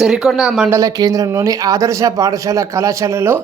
సిరికొండ మండల కేంద్రంలోని ఆదర్శ పాఠశాల కళాశాలలో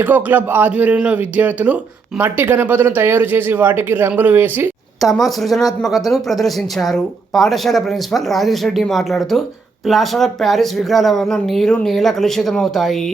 ఎకో క్లబ్ ఆధ్వర్యంలో విద్యార్థులు మట్టి గణపతులను తయారు చేసి వాటికి రంగులు వేసి తమ సృజనాత్మకతను ప్రదర్శించారు. పాఠశాల ప్రిన్సిపల్ రాజేష్ రెడ్డి మాట్లాడుతూ ప్లాస్టర్ ఆఫ్ ప్యారిస్ విగ్రహాల వలన నీరు నేల కలుషితమవుతాయి.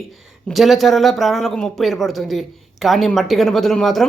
జలచరాల ప్రాణాలకు ముప్పు ఏర్పడుతుంది. కానీ మట్టి గణపతులు మాత్రం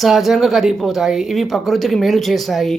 సహజంగా కరిగిపోతాయి. ఇవి ప్రకృతికి మేలు చేస్తాయి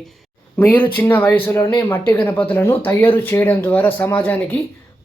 మీరు చిన్న వయసులోనే మట్టి గణపతులను తయారు చేయడం ద్వారా సమాజానికి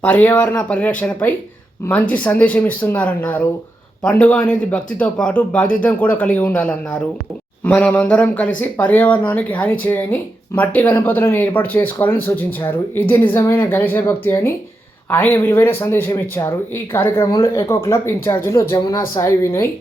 పర్యావరణ పరిరక్షణపై మంచి సందేశం ఇస్తున్నారన్నారు. పండుగ అనేది భక్తితో పాటు బాధ్యత కూడా కలిగి ఉండాలన్నారు. మనమందరం కలిసి పర్యావరణానికి హాని చేయని మట్టి గణపతులను ఏర్పాటు చేసుకోవాలని సూచించారు. ఇది నిజమైన గణేశ భక్తి అని ఆయన విలువైన సందేశం ఇచ్చారు. ఈ కార్యక్రమంలో ఎకో క్లబ్ ఇన్ఛార్జీలు జమున సాయి వినయ్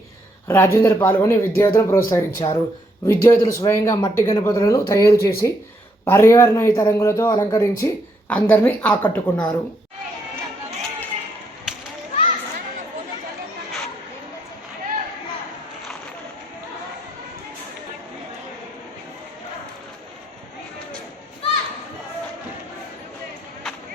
రాజేందర్ పాల్గొని విద్యార్థులను ప్రోత్సహించారు. విద్యార్థులు స్వయంగా మట్టి గణపతులను తయారు చేసి పర్యావరణ ఇతరంగులతో రంగులతో అలంకరించి అందరినీ ఆకట్టుకున్నారు.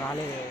రాలేదు.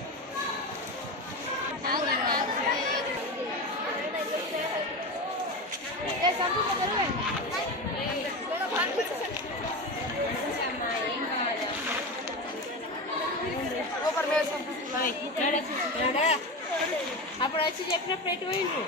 అప్పుడు వచ్చి చెప్పినప్పుడు ఎటు పోయిండ్రు?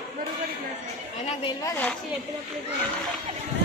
నాకు తెలియదు వచ్చి చెప్పినప్పుడు